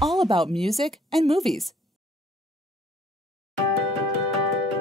all about music and movies.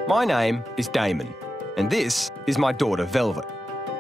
My name is Damon, and this is my daughter Velvet.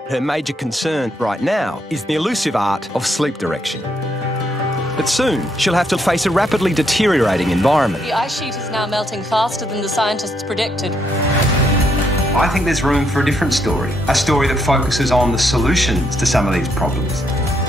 Her major concern right now is the elusive art of sleep direction. But soon, she'll have to face a rapidly deteriorating environment. The ice sheet is now melting faster than the scientists predicted. I think there's room for a different story, a story that focuses on the solutions to some of these problems.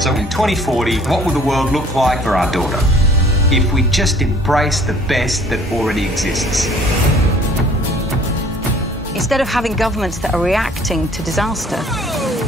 So in 2040, what will the world look like for our daughter if we just embrace the best that already exists? Instead of having governments that are reacting to disaster,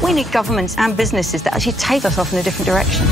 we need governments and businesses that actually take us off in a different direction.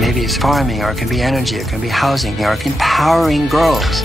Maybe it's farming, or it can be energy, or it can be housing, or it can empowering girls.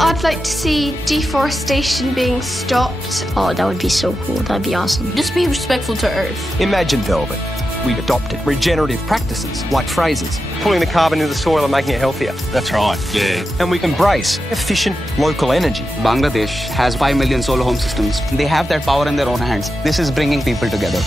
I'd like to see deforestation being stopped. Oh, that would be so cool. That'd be awesome. Just be respectful to Earth. Imagine Velvet. We adopted regenerative practices like phrases, pulling the carbon into the soil and making it healthier. That's right, yeah. And we embrace efficient local energy. Bangladesh has 5 million solar home systems. They have that power in their own hands. This is bringing people together.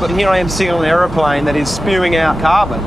But here I am sitting on an aeroplane that is spewing out carbon.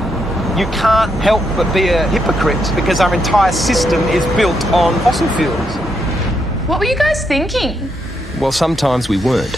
You can't help but be a hypocrite because our entire system is built on fossil fuels. What were you guys thinking? Well, sometimes we weren't.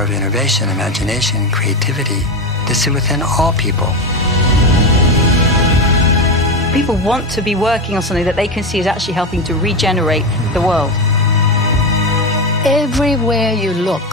Power of innovation, imagination, creativity, this is within all people. People want to be working on something that they can see is actually helping to regenerate the world. Everywhere you look,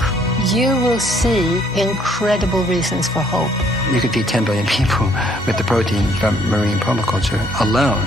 you will see incredible reasons for hope. You could feed 10 billion people with the protein from marine permaculture alone.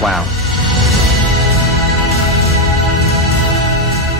Wow.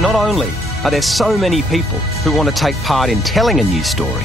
Not only are there so many people who want to take part in telling a new story,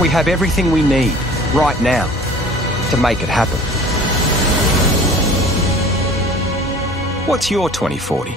we have everything we need right now to make it happen. What's your 2040?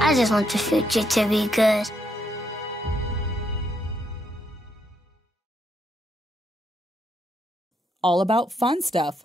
I just want the future to be good. All about fun stuff.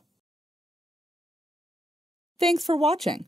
Thanks for watching.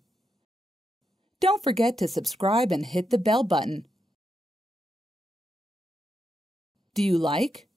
Don't forget to subscribe and hit the bell button. Do you like?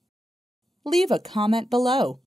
Leave a comment below.